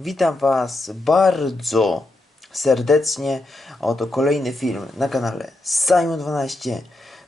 Witam Was bardzo serdecznie. Oto kolejny film na kanale Simon12.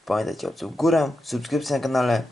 Pamiętajcie o górę, subskrypcja na kanale.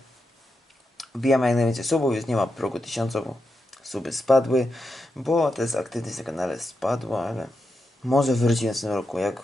Wbijamy jak najwięcej subów, już nie ma progu 1000, bo suby spadły, bo też aktywność na kanale spadła, ale może wróci w następnym roku, jak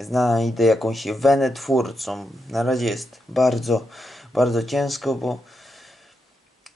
znajdę jakąś wenę twórcą. Na razie jest bardzo, bardzo ciężko, bo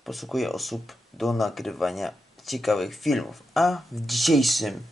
poszukuję osób do nagrywania ciekawych filmów. A w dzisiejszym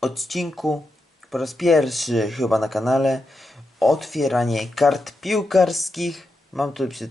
odcinku po raz pierwszy chyba na kanale otwieranie kart piłkarskich. Mam tu przed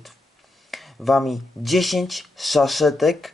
Wami 10 szaszetek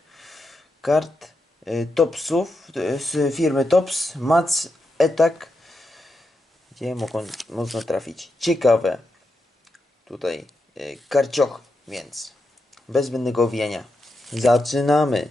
kart y, Topsów z firmy Tops Mac Etak gdzie mogą, można trafić ciekawe tutaj y, więc bez zbędnego owijania zaczynamy.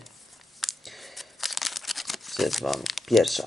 Jest Wam pierwsza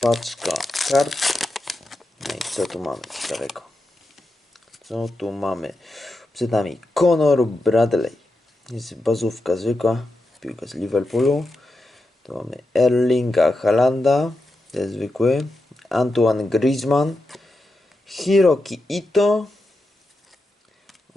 paczka kart. No i co tu mamy ciekawego? Co tu mamy? Przed nami Conor Bradley. Jest bazówka zwykła, piłka z Liverpoolu. Tu mamy Erlinga Halanda, jest zwykły. Antoine Griezmann. Hiroki Ito.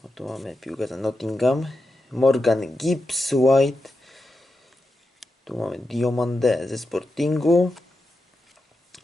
O, tu mamy piłkę za Nottingham. Morgan Gibbs White. Tu mamy Diomande ze Sportingu.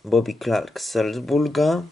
Bobby Clark z Salzburga.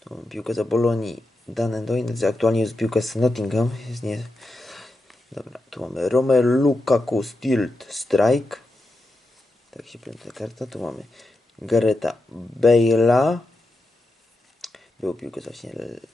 Tu mamy piłkę za Bolonii. Dan Doin, aktualnie jest piłka z Nottingham. Jest nie... Dobra, tu mamy Romelu Lukaku Stilt Strike. Tak się prezentuje karta. Tu mamy Gareta Bale'a. Był piłkę właśnie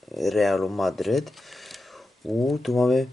Realu Madryt. U, tu mamy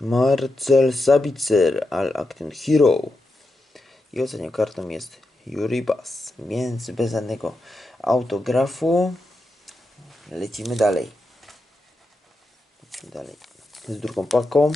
Marcel Sabitzer, Al Action Hero. I ostatnią kartą jest Juribas. Więc bez żadnego autografu lecimy dalej. Lecimy dalej. Z drugą paką.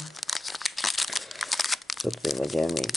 Co tutaj będziemy mieli?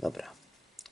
Dobra.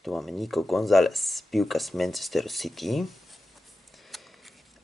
Tu mamy Nico Gonzalez, piłka z Manchester City.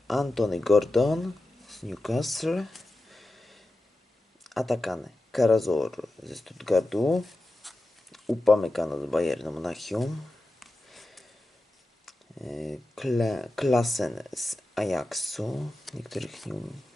Antony Gordon z Newcastle. Atakany Karazor ze Stuttgartu. Upamecano z Bayernu Monachium. Kle, Klasen z Ajaxu. Niektórych nie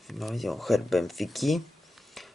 wymawiał. Herb Benfiki.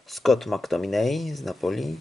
Scott McTominay z Napoli.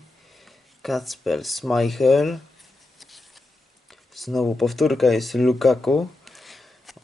Kacper Schmeichel. Znowu powtórka jest Lukaku.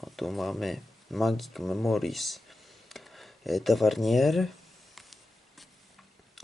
O, tu mamy Magic Memories e, Tawarnier.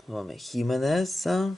Mamy Jimeneza.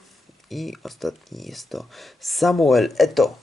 I ostatni jest to Samuel Eto.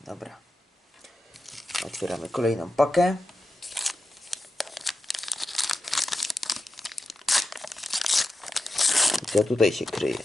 Dobra. Otwieramy kolejną pakę. Co tutaj się kryje?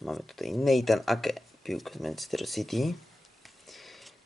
Mamy tutaj Nathan Ake, piłka z Manchester City.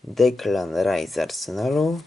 Declan Rice z Arsenalu.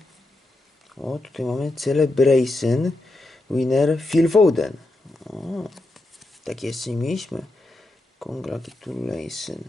O, tutaj mamy Celebration winner Phil Foden. O, tak jeszcze nie mieliśmy. Congratulation.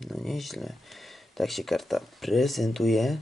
No nieźle. Tak się karta prezentuje.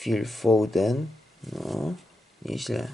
Phil Foden. No, nieźle.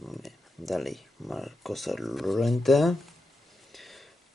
Mamy dalej Marcosa Lorente.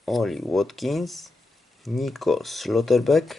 Oli Watkins. Nico Slotterbeck.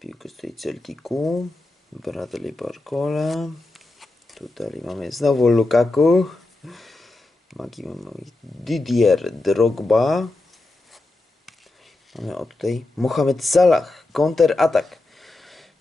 Piłkę stoi Celticu. Bradley Barcola. Tutaj mamy znowu Lukaku. Didier Drogba. Mamy o tutaj Mohamed Salah. Counter atak.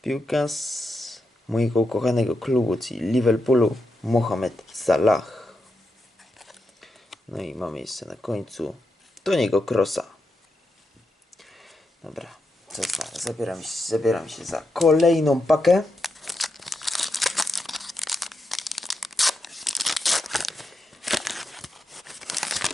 Piłka z mojego ukochanego klubu, czyli Liverpoolu. Mohamed Salah. No i mamy jeszcze na końcu Toniego Krosa. Dobra, to za- zabieram zabieram się za kolejną pakę.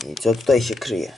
I co tutaj się kryje?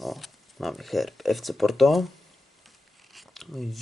O, mamy herb FC Porto.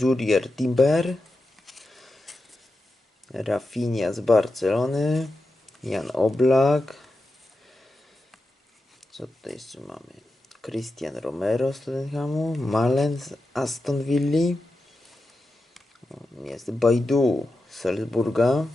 Jurier Timber. Rafinha z Barcelony. Jan Oblak. Co tutaj jeszcze mamy? Christian Romero z Tottenhamu. Malen z Aston Villa. Jest Baidu z Salzburga.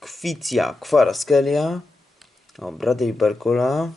Kwicia Kwaraskelia. O, Bradley Barcola.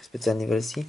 W specjalnej wersji.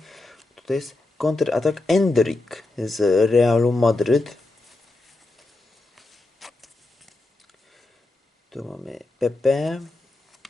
Tutaj jest kontratak Endrick z Realu Madryt. Tu mamy Pepe.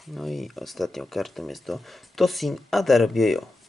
No i ostatnią kartą jest to Tosin Adarbiojo.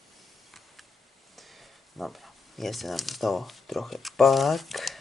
Dobra, jeszcze nam zostało trochę pak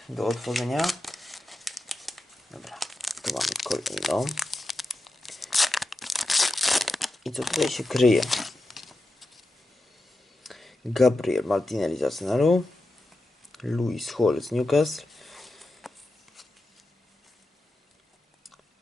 do otworzenia. Dobra, tu mamy kolejną. I co tutaj się kryje? Gabriel Martinelli z Arsenalu. Louis Hall z Newcastle.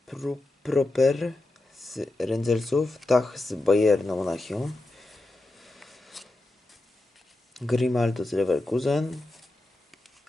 Pro, Proper z Rangersów. Tach z Bayernu Monachium. Grimaldo z Leverkusen.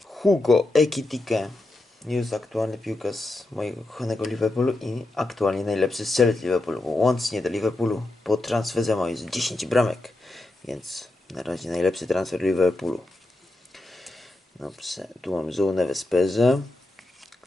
Hugo Ekitike. News aktualny piłka z mojego kochanego Liverpoolu i aktualnie najlepszy strzelec Liverpoolu, łącznie do Liverpoolu po transferze ma już 10 bramek, więc na razie najlepszy transfer Liverpoolu. Dobrze, tu mam Joe Neves z PSG,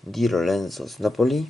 Di Lorenzo z Napoli.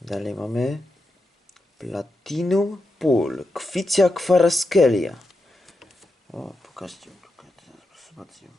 Dalej mamy Platinum Pool, Kwicia Kwaraskelia. O, pokażcie ją tutaj, zobaczcie ją.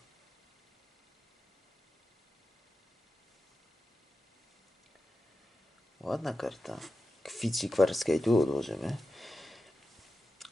Ładna karta. Kwicik warskiej tu odłożymy.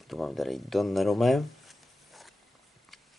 Tu mamy dalej Donnarumma.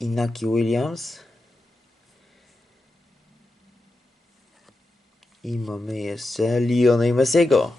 Inaki Williams. I mamy jeszcze Leona i Messiego.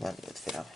Otwieramy.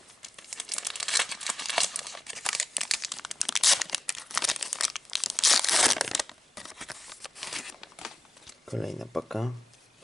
Kolejna paka.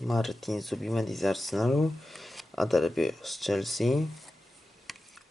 Martin Zubimendi z Arsenalu. Adelbio z Chelsea.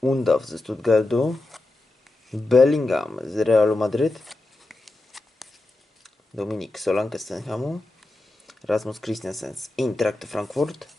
Undaw ze Stuttgartu. Bellingham z Realu Madryt. Dominik Solanke z Tenhamu. Rasmus Christensen z Eintracht Frankfurt.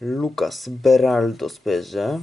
Lukas Beraldo z PSG. E,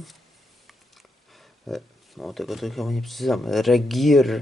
No tego to chyba nie przeczytamy. Regir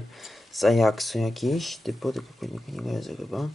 z Ajaxu jakiś. Typu, tylko nie, nie kojarzę chyba.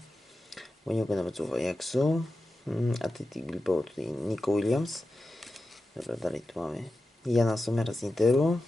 Bo nie oglądam meczów Ajaxu. Mm, Atletic Bilbao tutaj Nico Williams. Dobra, dalej tu mamy Jana Somera z Interu.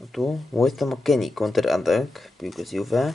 No tu Weston McKennie, counter-attack, piłkę z Juve.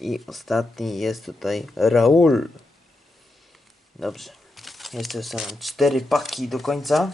I ostatni jest tutaj Raul. Dobrze. Jeszcze są cztery paki do końca.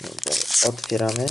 Dobra, otwieramy.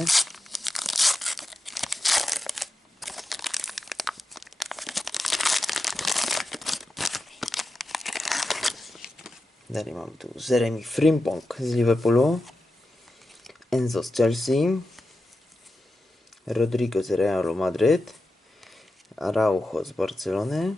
Dalej mamy tu Jeremy Frimpong z Liverpoolu. Enzo z Chelsea. Rodrigo z Realu Madryt. Araujo z Barcelony.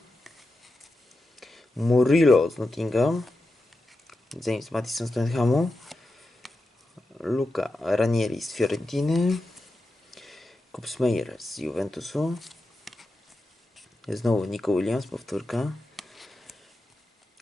Murillo z Nottingham. James Maddison z Tottenhamu. Luca Ranieri z Fiorentiny. Kupsmeyer z Juventusu. Znowu Nico Williams, powtórka.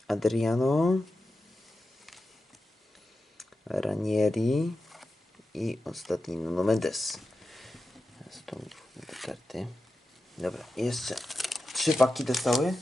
Adriano. Ranieri. I ostatni Nuno Mendes. Te karty. Dobra, jeszcze trzy paki dostały.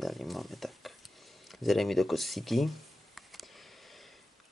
Dalej mamy tak. Jeremy Docos City.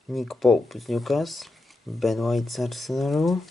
Nick Pope z Newcastle. Ben White z Arsenalu.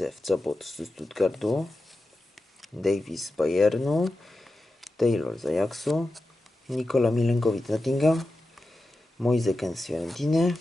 Jeff Zabot z Stuttgartu. Davis z Bayernu. Taylor z Ajaxu. Nikola Milenkowicz z Nottingham. Moise Ken z Fiorentiny.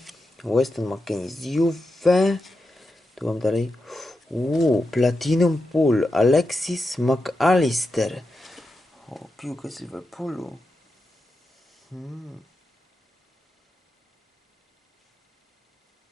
Weston McKennie z Juve. Tu mam dalej. Uuu, Platinum Pool. Alexis McAllister. O, piłkę z Liverpoolu. Hmm.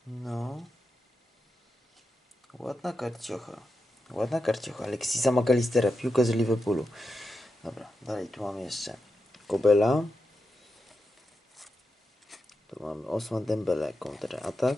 No. Ładna karciocha. Ładna karciocha. Alexisa McAllistera. Piłka z Liverpoolu. Dobra, dalej tu mamy jeszcze Kobela. Tu mamy Osman Dembele, kontratak.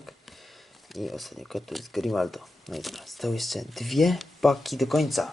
I ostatnia karta to jest Grimaldo. No i dobra, zostały jeszcze dwie paki do końca.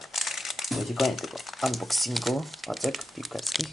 Będzie koniec tego unboxingu paczek piłkarskich.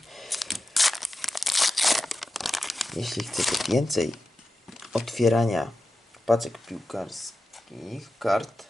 Jeśli chcecie więcej otwierania paczek piłkarskich, kart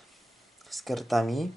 z kartami,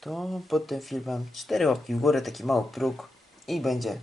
to pod tym filmem 4 łapki w górę, taki mały próg i będzie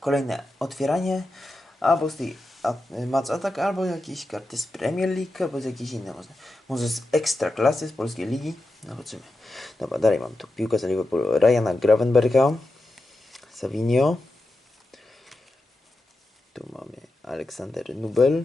kolejne otwieranie albo z tej a- Match Attack, albo jakieś karty z Premier League, albo z jakiejś innej może, może z ekstra klasy, z polskiej ligi. Zobaczymy. Dobra, dalej mam tu piłkę z Liverpoolu Ryana Gravenberga, Savinio. Tu mamy Aleksander Nubel,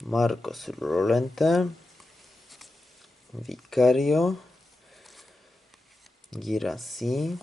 Marcos Rolente, Vicario, Girassi,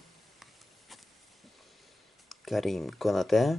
Karim Konate,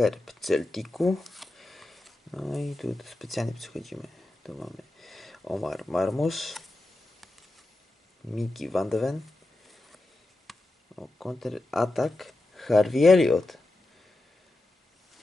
Herb Celticu. No i tu specjalnie przychodzimy. Tu mamy Omar Marmus, Miki Van de Ven, o atak Harvey Elliott.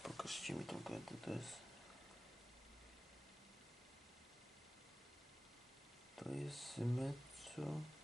Pokażcie mi tą kartę, to jest to jest z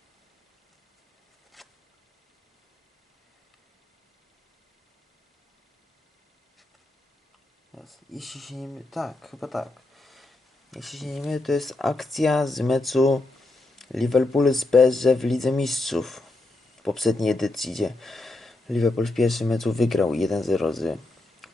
Teraz, Jeśli się nie mylę, tak, chyba tak. Jeśli się nie mylę, to jest akcja z meczu Liverpool z PSG w Lidze Mistrzów w poprzedniej edycji, gdzie Liverpool w pierwszym meczu wygrał 1-0 z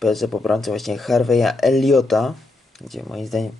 PSG po bramce właśnie Harveya Elliotta, gdzie moim zdaniem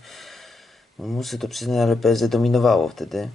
muszę to przyznać, ale PSG dominowało wtedy.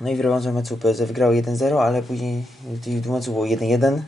No i w rewanżu meczu PSG wygrał 1-0, ale później w meczu było 1-1.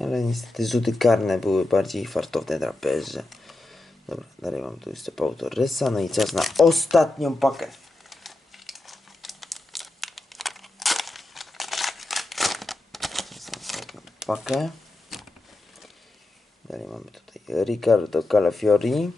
Ale niestety rzuty karne były bardziej fartowne dla PSG. Dobra, dalej mam tu jeszcze Pau Torresa, no i czas na ostatnią pakę. Ostatnią pakę. Dalej mamy tutaj Ricardo Calafiori,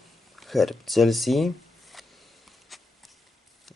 Herb Chelsea.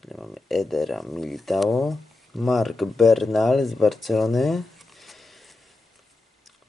Dalej mamy Edera Militao, Mark Bernal z Barcelony.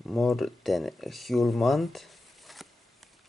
Morten Hulmand,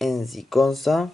Enzi Konsa.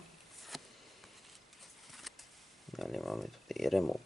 Dalej mamy tutaj Remo,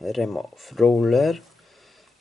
Remo Fowler,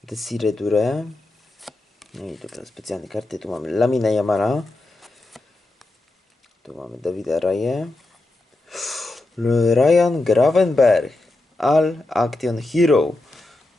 Desire Dure. No i tutaj specjalne karty. Tu mamy Lamina Yamara. Tu mamy Dawida Raje. Ryan Gravenberg. Al Action Hero.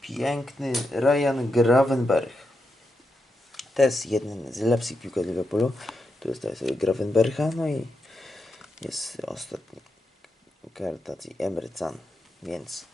Piękny Ryan Gravenberg. To jest jeden z lepszych piłkarzy Liverpoolu. Tu jest sobie Gravenbercha, no i jest ostatni karta, czyli Emre Can. Więc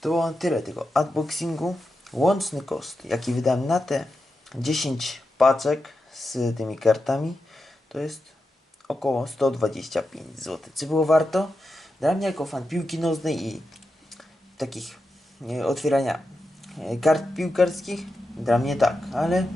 to było tyle tego unboxingu. Łączny koszt, jaki wydałem na te 10 paczek z tymi kartami, to jest około 125 zł. Czy było warto? Dla mnie jako fan piłki nożnej i takich otwierania e, kart piłkarskich, dla mnie tak, ale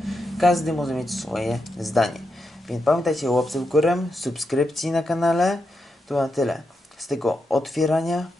każdy może mieć swoje zdanie. Więc pamiętajcie o łapce w górę, subskrypcji na kanale. To na tyle z tego otwierania.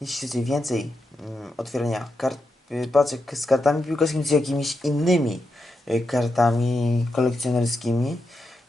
Jeśli chcecie więcej mm, otwierania kart, y, paczek z kartami piłkarskimi, czy jakimiś innymi y, kartami kolekcjonerskimi,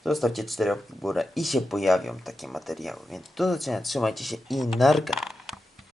to zostawcie 4 łapki w górę i się pojawią takie materiały. Więc do zobaczenia, trzymajcie się i narka.